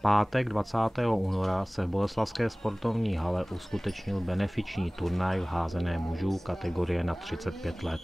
pátek 20. února se v Boleslavské sportovní hale uskutečnil benefiční turnaj v házené mužů kategorie na 35 let.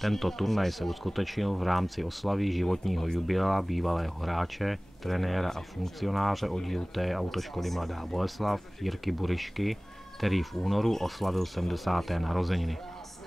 Tento turnaj se uskutečnil v rámci oslavy životního jubilea bývalého hráče, trenéra a funkcionáře oddílu T autoškoly Mladá Boleslav Jirky Burišky, který v únoru oslavil 70. narozeniny.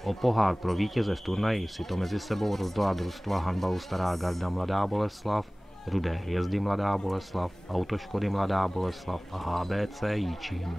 O pohár pro vítěze v turnaji si to mezi sebou rozdala družstva handbalu Stará garda Mladá Boleslav, Rudé hvězdy Mladá Boleslav, Autoškody Mladá Boleslav a HBC Jíčín.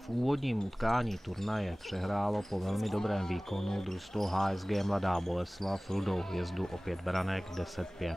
V úvodním utkání turnaje přehrálo po velmi dobrém výkonu družstvo HSG Mladá Boleslav Rudou hvězdu o pět branek 10-5.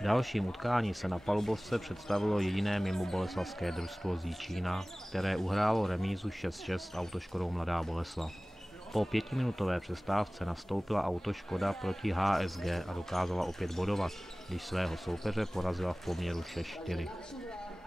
V dalším utkání se na palubovce představilo jediné mimo boleslavské družstvo z Jíčína, které uhrálo remízu 6-6 autoškodou Mladá Boleslav. Po pětiminutové přestávce nastoupila auto Škoda proti HSG a dokázala opět bodovat, když svého soupeře porazila v poměru 6-4.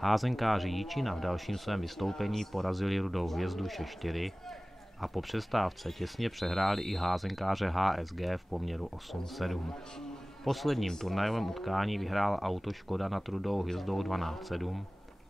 Házenkáři Jíčina v dalším svém vystoupení porazili Rudou hvězdu 6-4 a po přestávce těsně přehráli i házenkáře HSG v poměru 8-7. V posledním turnajovém utkání vyhrála auto Škoda nad Rudou hvězdou 12-7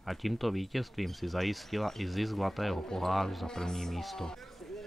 a tímto vítězstvím si zajistila i zisk zlatého poháru za první místo.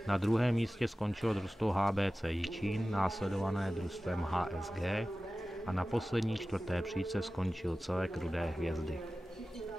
Na druhém místě skončilo družstvo HBC Jičín, následované družstvem HSG a na poslední čtvrté příčce skončil celek Rudé hvězdy.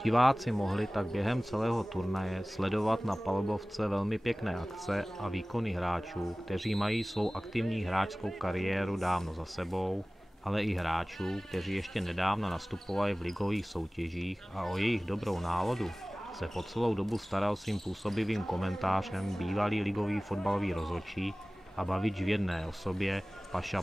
Diváci mohli tak během celého turnaje sledovat na palubovce velmi pěkné akce a výkony hráčů, kteří mají svou aktivní hráčskou kariéru dávno za sebou, ale i hráčů, kteří ještě nedávno nastupovali v ligových soutěžích a o jejich dobrou nálodu se po celou dobu staral svým působivým komentářem bývalý ligový fotbalový rozhodčí a bavič v jedné osobě Paša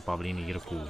Pavlín Jirků.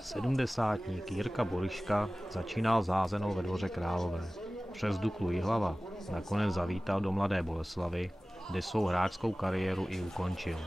Sedmdesátník Jirka Boriška začínal zázenou ve dvoře Králové. Přes Duklu Jihlava nakonec zavítal do Mladé Boleslavy, kde svou hráčskou kariéru i ukončil.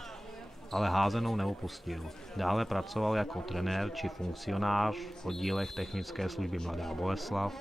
Ale házenou neopustil. Dále pracoval jako trenér či funkcionář v oddílech technické služby Mladá Boleslav,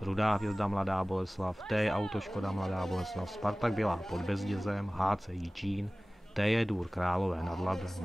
Rudá hvězda Mladá Boleslav, T Autoškoda Mladá Boleslav, Spartak Bělá pod Bezdězem, HC Jičín, T je Důr Králové nad Labem.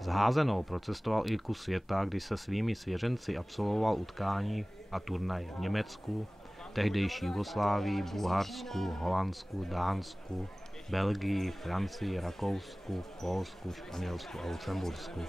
S házenou procestoval i kus světa, kdy se svými svěřenci absolvoval utkání a turnaje v Německu, tehdejší Jugoslávii, Bulharsku, Holandsku, Dánsku, Belgii, Francii, Rakousku, Polsku, Španělsku a Lucembursku.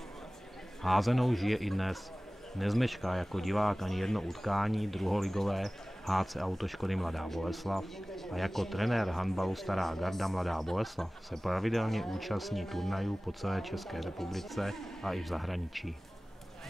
Házenou žije i dnes, nezmešká jako divák ani jedno utkání druholigové HC Autoškody Mladá Boleslav a jako trenér handbalu Stará garda Mladá Boleslav se pravidelně účastní turnajů po celé České republice a i v zahraničí.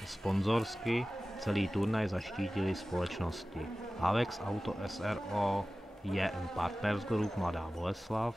Sponzorsky celý turnaj zaštítili společnosti Alex Auto SRO, JM Partners Group Mladá Boleslav,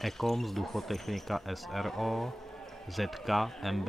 Ecom Vzduchotechnika SRO, ZK MB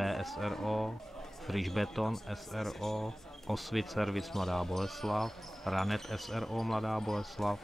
SRO, Frischbeton SRO, Osvit Service Mladá Boleslav, Ranet SRO Mladá Boleslav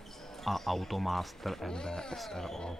a Automaster MB SRO.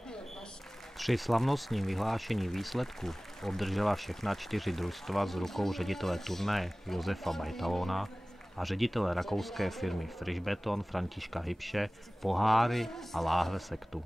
Při slavnostním vyhlášení výsledků obdržela všechna čtyři družstva z rukou ředitele turnaje Josefa Bajtalona a ředitele rakouské firmy Frischbeton Františka Hybše poháry a láhve sektu.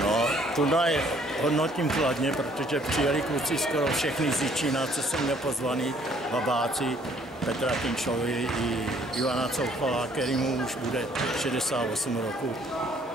No, turnaj hodnotím kladně, protože přijeli kluci skoro všechny z Jičína, co jsou pozvaný, babáci, Petra Kinčovi i Ivana Coufala, kterýmu už bude 68 roku.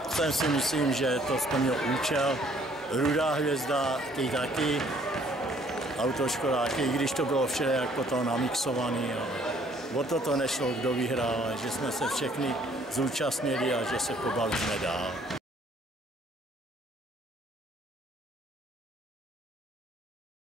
Jsem si myslím, že to splnil účel. Rudá hvězda, ty taky, autoškoláky, i když to bylo vše jak potom namixovaný, ale o to to nešlo, kdo vyhrál, že jsme se všechny zúčastnili a že se pobavíme dál.